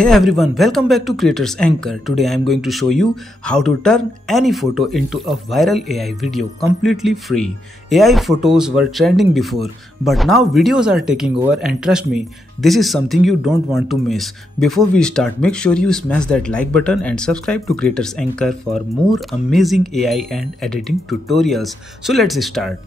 Hey everyone, welcome back to Creators Anchor. Today I am going to show you how to turn any photo into a viral AI video completely free. AI photos were trending before, but now videos are taking over and trust me, this is something you don't want to miss. Before we start, make sure you smash that like button and subscribe to Creators Anchor for more amazing AI and editing tutorials. So let's start.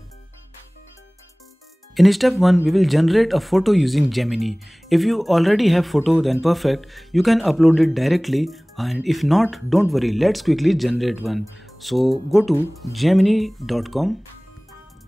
In step 1, we will generate a photo using Gemini. If you already have photo then perfect, you can upload it directly and if not, don't worry, let's quickly generate one. So go to gemini.com,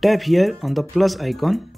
tap here on the plus icon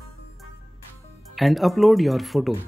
and upload your photo.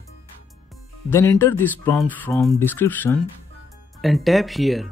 Then enter this prompt from description and tap here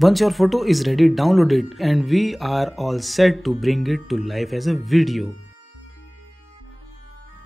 once your photo is ready, download it and we are all set to bring it to life as a video.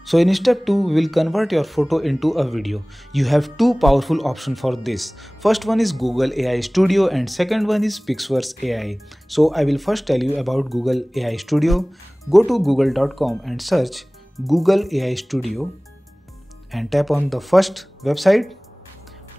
So in step 2, we will convert your photo into a video. You have two powerful options for this. First one is Google AI Studio and second one is Pixverse AI. So I will first tell you about Google AI Studio. Go to google.com and search Google AI Studio and tap on the first website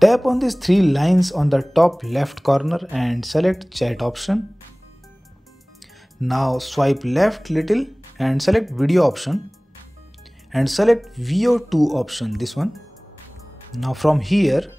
Tap on these three lines on the top left corner and select chat option. Now swipe left little and select video option and select Veo 2 option this one. Now from here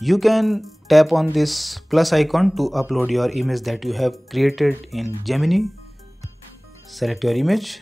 you can tap on this plus icon to upload your image that you have created in Gemini. Select your image,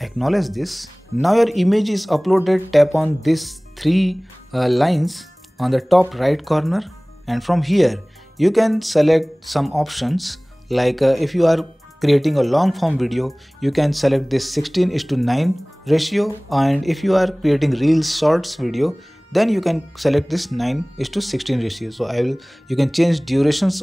acknowledge this. Now your image is uploaded, tap on these three uh, lines on the top right corner and from here you can select some options. Like uh, if you are creating a long form video you can select this 16 is to 9 ratio and if you are creating reels shorts video then you can select this 9 is to 16 ratio. So i will you can change durations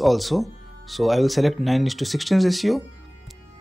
also. So i will select 9 is to 16 ratio.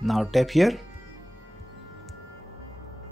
Now tap here.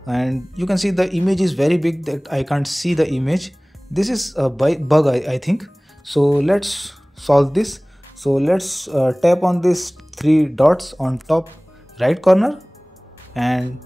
And you can see the image is very big that i can't see the image this is a bug I, I think. So let's solve this. So let's uh, tap on these three dots on top right corner and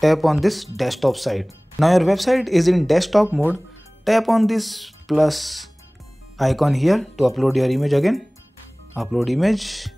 tap on this desktop side. Now your website is in desktop mode. Tap on this plus icon here to upload your image again. Upload image.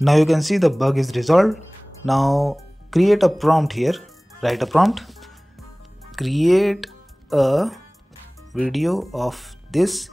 Now you can see the bug is resolved. Now create a prompt here. Write a prompt. Create a video of this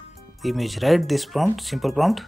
image write this prompt simple prompt.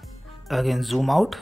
Again zoom out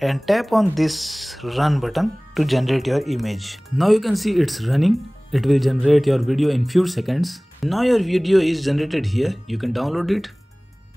and tap on this run button to generate your image. Now you can see it's running. It will generate your video in few seconds. Now your video is generated here. You can download it.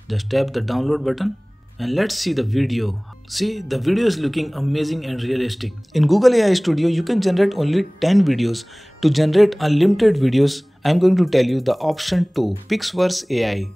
Just tap the download button and let's see the video see the video is looking amazing and realistic in google ai studio you can generate only 10 videos to generate unlimited videos I'm going to tell you the option 2 Pixverse AI.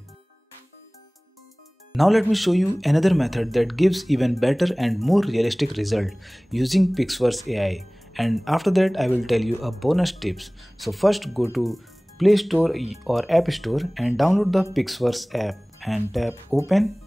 Now let me show you another method that gives even better and more realistic result using Pixverse AI and after that I will tell you a bonus tips. So first go to Play Store or App Store and download the Pixverse app and tap open.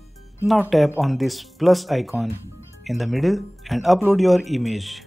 Now tap on this plus icon in the middle and upload your image.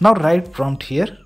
Now write prompt here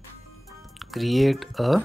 create a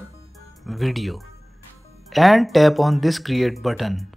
video and tap on this create button.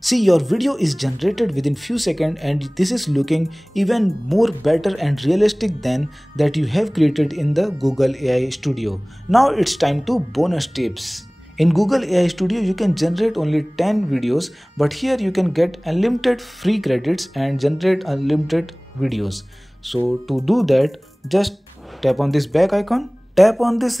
See your video is generated within few seconds and this is looking even more better and realistic than that you have created in the Google AI Studio. Now it's time to bonus tips. In Google AI Studio you can generate only 10 videos but here you can get unlimited free credits and generate unlimited videos. So to do that just tap on this back icon Tap on this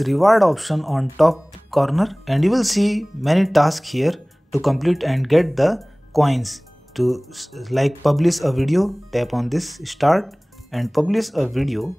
reward option on top corner and you will see many tasks here to complete and get the coins. To like publish a video, tap on this start and publish a video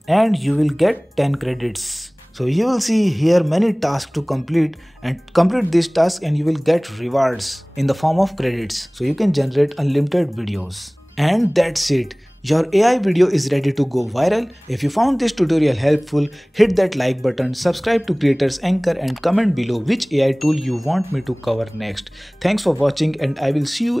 and you will get 10 credits. So you will see here many tasks to complete and complete this task and you will get rewards in the form of credits. So you can generate unlimited videos. And that's it. Your AI video is ready to go viral. If you found this tutorial helpful, hit that like button, subscribe to Creators Anchor and comment below which AI tool you want me to cover next. Thanks for watching and I will see you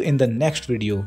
in the next video.